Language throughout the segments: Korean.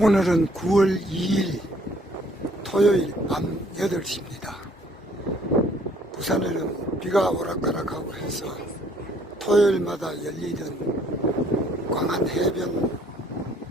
오늘은 9월 2일 토요일 밤 8시입니다. 부산에는 비가 오락가락하고 해서 토요일마다 열리던 광안 해변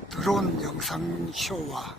드론 영상쇼와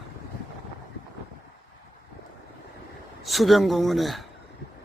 수변공원의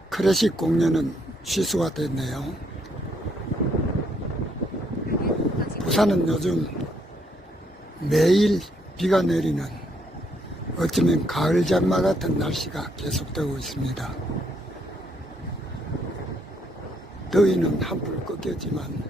클래식 공연은 취소가 됐네요. 부산은 요즘 매일 비가 내리는 어쩌면 가을 장마 같은 날씨가 계속되고 있습니다. 더위는 한풀 꺾였지만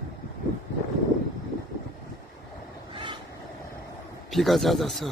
비가 잦아서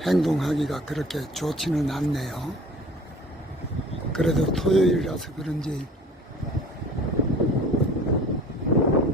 행동하기가 그렇게 좋지는 않네요. 그래도 토요일이라서 그런지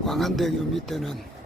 광안대교 밑에는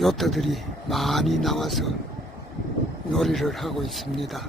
요트들이 많이 나와서 놀이를 하고 있습니다.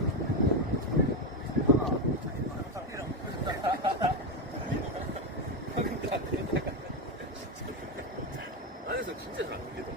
안에서 진짜 잘 어울리다.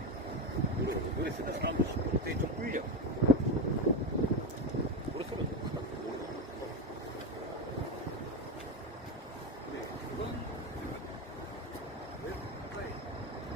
노래, 노래 진짜 사람도 쉽고 되게 좀 울려. 노래 소리 좋다.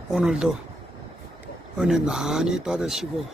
오늘도 은혜 많이 받으시고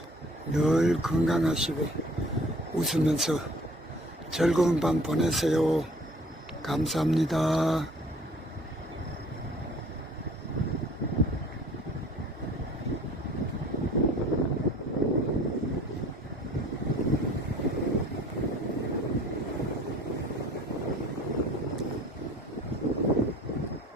늘 건강하시고 웃으면서 즐거운 밤 보내세요. 감사합니다.